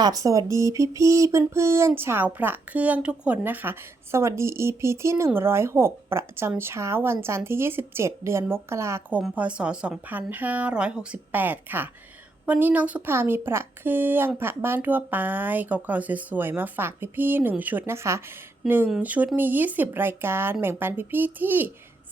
ราบสวัสดีพี่ๆเพื่อนๆชาวพระเครื่องทุกคนนะคะ สวัสดี EP ที่ 106 ประจำเช้าวันจันทร์ที่ 27 เดือนมกราคม พศ 2568 ค่ะ วันนี้น้องสุภามีพระเครื่องพระบ้านทั่วไปเก่าๆสวยๆมาฝากพี่ๆ1ชุดนะคะ 1 ชุดมี 20 รายการแบ่งปันพี่ๆที่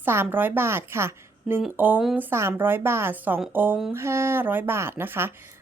300 บาทค่ะ 1 องค์ 300 บาท 2 องค์ 500 บาทนะคะ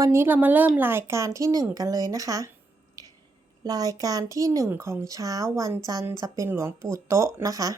วันนี้เรามาเริ่มรายการที่ 1 กันเลยนะคะ รายการที่ 1 ของเช้าวันจันทร์จะเป็นหลวงปู่โต๊ะนะคะ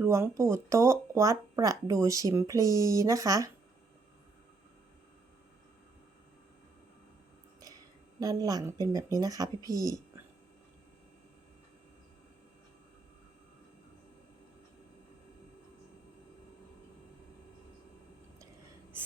หลวงปู่โต๊ะวัดประดูชิมพลีนะคะ ด้านหลังเป็นแบบนี้นะคะพี่ๆ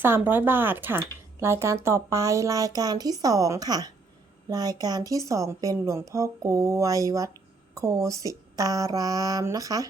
300 บาทค่ะ รายการต่อไปรายการที่ 2 ค่ะ รายการที่ 2 เป็นหลวงพ่อกวยวัดโคสิตารามนะคะ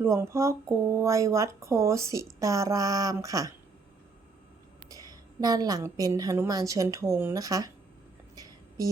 หลวงพ่อกวยวัดโคสิตารามค่ะ ด้านหลังเป็นหนุมานเชิญธงนะคะ ปี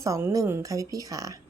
2521 ค่ะพี่พี่ๆค่ะ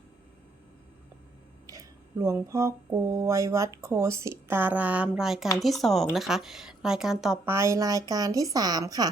หลวงพ่อกลวยวัดโคสิตาราม รายการที่ 2 นะคะ รายการต่อไปรายการที่ 3 ค่ะ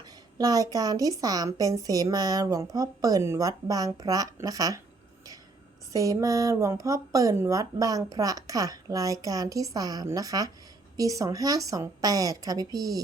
รายการที่ 3 เป็นเสมาหลวงพ่อเปิ่นวัดบางพระนะคะ เสมาหลวงพ่อเปิ่นวัดบางพระค่ะ รายการที่ 3 นะคะ ปี 2528 ค่ะพี่พี่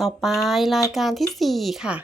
ต่อไปรายการที่ 4 ค่ะ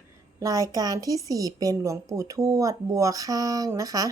รายการที่ 4 เป็นหลวงปู่ทวดบัวข้างนะคะ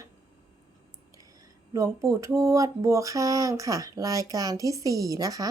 หลวงปู่ทวดบัวข้างค่ะ รายการที่ 4 นะคะ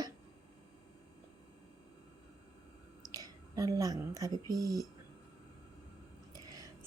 ด้านหลังค่ะพี่พี่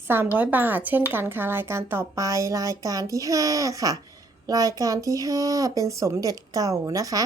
สามร้อยบาท เช่นกันค่ะ รายการต่อไปรายการที่ 5 ค่ะ รายการที่ 5 เป็นสมเด็จเก่านะคะ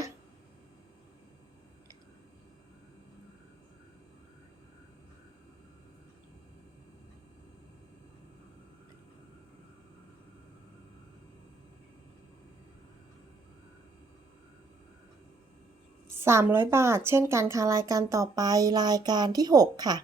300 บาท เช่นกันค่ะรายการต่อไปรายการที่ 6 ค่ะ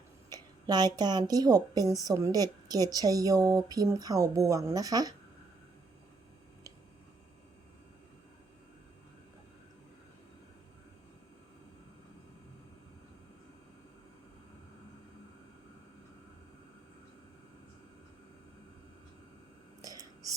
รายการที่ 6 เป็นสมเด็จเกตชัยโยพิมพ์เข่าบ่วงนะคะ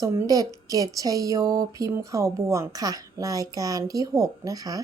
สมเด็จเกตชัยโยพิมพ์เข่าบ่วงค่ะ รายการที่ 6 นะคะ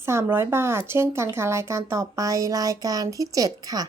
300 บาท เช่นกันค่ะ รายการต่อไปรายการที่ 7 ค่ะ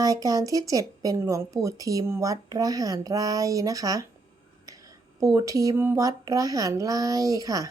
รายการที่ 7 เป็นหลวงปู่ทิมวัดระหารไร่นะคะ ปู่ทิมวัดระหารไร่ค่ะ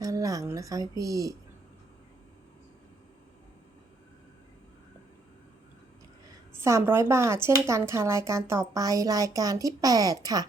ด้านหลังนะคะพี่ๆ300 บาท เช่นกันค่ะ รายการต่อไปรายการที่ 8 ค่ะ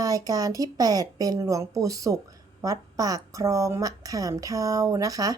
รายการที่ 8 เป็นหลวงปู่สุข วัดปากคลองมะขามเท่านะคะ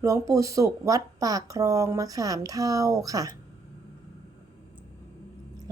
หลวงปู่สุข วัดปากคลองมะขามเท่าค่ะ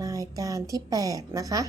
รายการที่ 8 นะคะ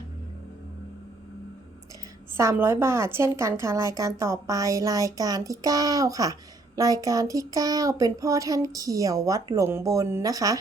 300 บาท เช่นกันค่ะรายการต่อไปรายการที่ 9 ค่ะ รายการที่ 9 เป็นพ่อท่านเขียววัดหลงบนนะคะ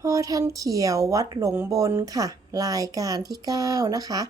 พ่อท่านเขียววัดหลงบนค่ะ รายการที่ 9 นะคะ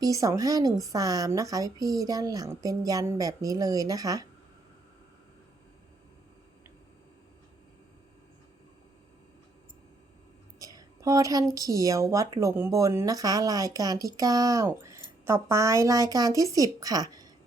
ปี 2513 นะคะพี่ๆด้านหลังเป็นยันแบบนี้เลยนะคะ พ่อท่านเขียววัดหลงบนนะคะ รายการที่ 9 ต่อไปรายการที่ 10 ค่ะ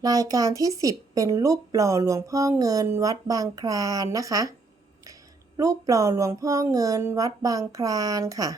รายการที่ 10 เป็นรูปหล่อหลวงพ่อเงินวัดบางคลานนะคะ รูปหล่อหลวงพ่อเงินวัดบางคลานค่ะ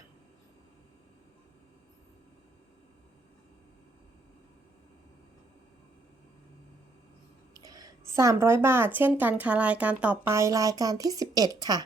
300 บาท เช่นกันค่ะรายการต่อไปรายการที่ 11 ค่ะ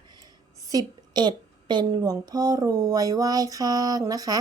11 เป็นหลวงพ่อรวยไหว้ข้างนะคะ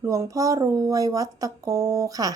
หลวงพ่อรวยวัดตะโกค่ะ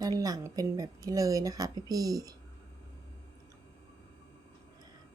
ด้านหลังเป็นแบบนี้เลยนะคะพี่ๆ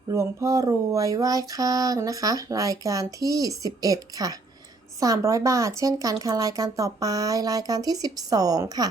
หลวงพ่อรวยไหว้ข้างนะคะ รายการที่ 11 ค่ะ 300 บาท เช่นกันค่ะรายการต่อไป รายการที่ 12 ค่ะ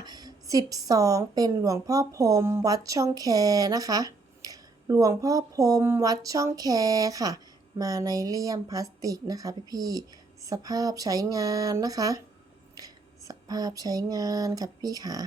12 เป็นหลวงพ่อพรมวัดช่องแคนะคะ หลวงพ่อพรมวัดช่องแคค่ะ มาในเลี่ยมพลาสติกนะคะพี่ๆสภาพใช้งานนะคะ สภาพใช้งานค่ะพี่ค่ะ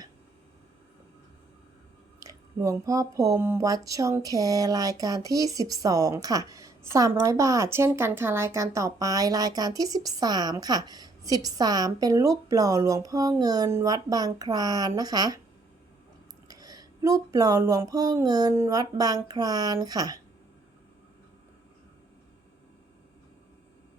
หลวงพ่อพรมวัดช่องแครายการที่ 12 ค่ะ 300 บาท เช่นกันค่ะรายการต่อไปรายการที่ 13 ค่ะ 13 เป็นรูปหล่อหลวงพ่อเงินวัดบางคลานนะคะ รูปหล่อหลวงพ่อเงินวัดบางคลานค่ะ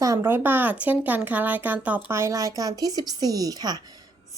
300 บาท เช่นกันค่ะรายการต่อไปรายการที่ 14 ค่ะ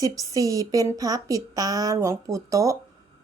14 เป็นพระปิดตาหลวงปู่โตะ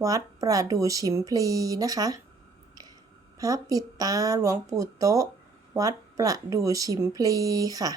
วัดประดู่ฉิมพลีนะคะ พระปิดตาหลวงปู่โตะวัดประดู่ฉิมพลีค่ะ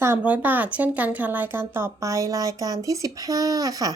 300 บาทเช่นกันค่ะรายการต่อไปรายการที่ 15 ค่ะ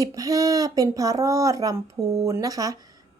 15 เป็นพระรอดลำพูนนะคะ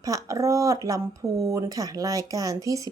พระรอดลำพูนค่ะ รายการที่ 15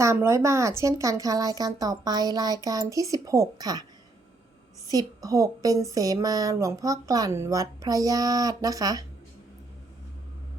300 บาท เช่นกันค่ะรายการต่อไปรายการที่ 16 ค่ะ 16 เป็นเสมาหลวงพ่อกลั่นวัดพระญาตินะคะ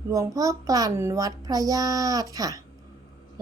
หลวงพ่อกลั่นวัดพระญาติค่ะ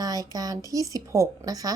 รายการที่ 16 นะคะ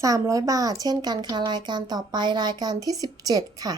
300 บาท เช่นกันค่ะ รายการต่อไปรายการที่ 17 ค่ะ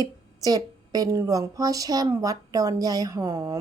17 เป็นหลวงพ่อแช่มวัดดอนยายหอม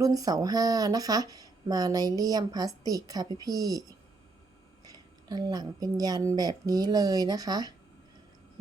รุ่นเสาห้านะคะ มาในเลี่ยมพลาสติกค่ะพี่ๆ ด้านหลังเป็นยันแบบนี้เลยนะคะ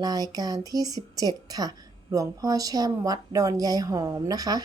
รายการที่ 17 ค่ะ หลวงพ่อแช่มวัดดอนยายหอมนะคะ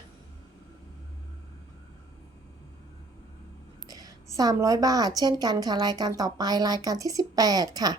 300 บาทเช่นกันค่ะ รายการต่อไปรายการที่ 18 ค่ะ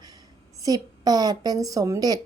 18 เป็นสมเด็จ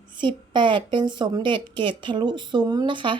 18 เป็นสมเด็จเกตทะลุซุ้มนะคะ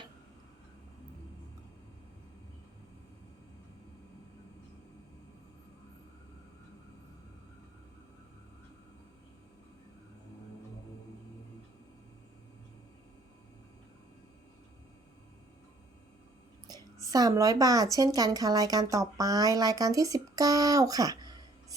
300 บาท เช่นกันค่ะรายการต่อไปรายการที่ 19 ค่ะ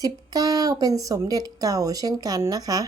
19 เป็นสมเด็จเก่าเช่นกันนะคะ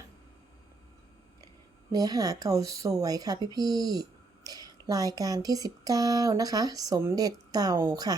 เนื้อหาเก่าสวยค่ะพี่ๆรายการที่ 19 นะคะ สมเด็จเก่าค่ะ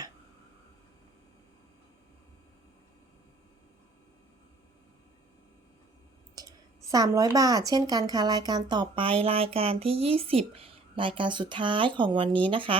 300 บาท เช่นกันค่ะรายการต่อไปรายการที่ 20 รายการสุดท้ายของวันนี้นะคะ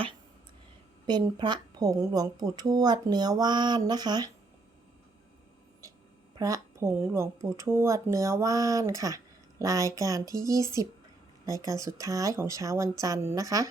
เป็นพระผงหลวงปู่ทวดเนื้อว่านนะคะ พระผงหลวงปู่ทวดเนื้อว่านค่ะ รายการที่ 20 รายการสุดท้ายของเช้าวันจันทร์นะคะ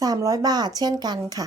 300 บาทเช่นกันค่ะ